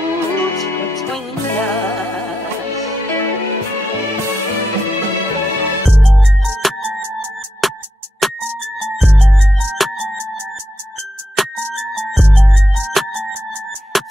road between us.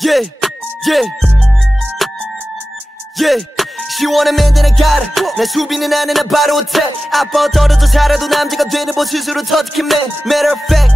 Yeah, yeah, yeah. She want a man then I got her I 수비는 아니나 바로 attack 아빠 떨어져 잘해도 남자가 되는 법 스스로 터득해 man Matter of fact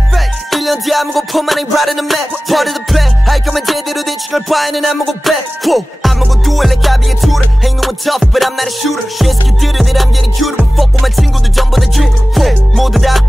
1년 뒤 아무고 폼만 ain't riding the mat. Part of the plan 할 거면 제대로 걸 바에는 안 먹어 back Whoa. I'm gonna do it like I be a tutor Ain't no one tough but I'm not a shooter 예스키들은 that I'm getting cuter But fuck with my 친구들 전부 다 죽어 모두 다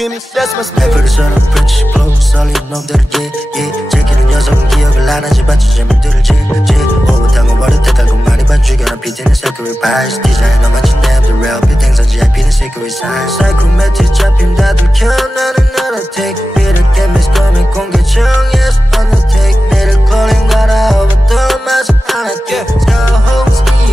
있는 모습의 기미 That's my spirit 래퍼를 써놓은 프렌치 플로우 썰린 놈들을 예예 제끼는 여성은 기억을 안 하지 마치 재물들을 질질 오붓한 버릇 대달고 많이 봐주겨나 비디는 세크릿 바이스 디자이너 마치 냅들 real 비땡 선지에 비는 세크릿 사인 사이코매틱 잡힘 다 들켜 나는 나라 take 비를 깨미스 검은 공개청 yes undertake 비를 calling 가라 오버도 마저 안 할게 So ski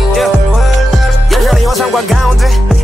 world world 나는 여전히 영상과 가운데 I'm selecting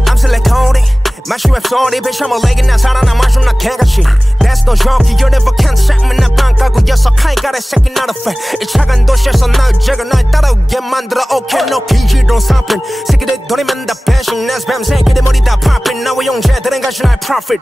마시 웹소리 비셔머 레기 난 살아남아 좀나 개같이 That's the joke you never can check 맨날 방가고 여섯 카이 가래 새끼 not a fan 이 차가운 도시에서 날 제가 날 따라오게 만들어 Okay no 기지로 사핀 새끼들 돈이면 다 배신 내 스팸 새끼들 머리 다 popping 나와 용재들은 가시 날 profit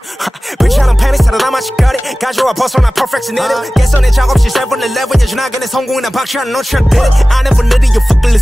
괜찮은 팬이 살아남아 시거리 가져와 벗어나 perfect scenario 개선의 작업실 7-11 야 지나가는 성공은 난 박시한 no shit did it I never needed you fucking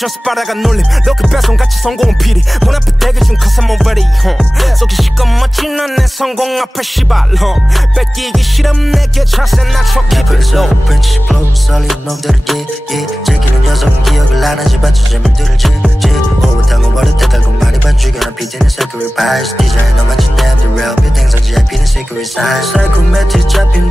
전서 빨아간 놀림 럭키 배송같이 성공은 피리 문 앞에 대기 중 cause I'm already home. 속이 시꺼멓진 않내 성공 앞에 시발 huh. 뺏기기 싫음 내게 나 촉히 래퍼를 빌로 써놓은 프렌치 플로우 썰린 놈들을 예예 제끼는 여성은 기억을 안 하지 마치 재물들을 질질 오붓한 버릇 대달고 많이 봐주겨나 비디는 세크릿 바이스 디자이너 마치 냅들 real 비땡 선지에 비는 세크릿 사인 사이코매틱 잡힘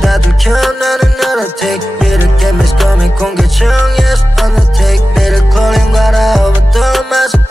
다 들 켜 나는 나라 take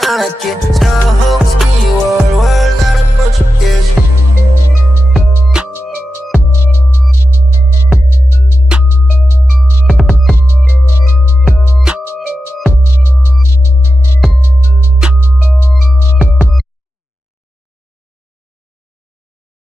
gonna get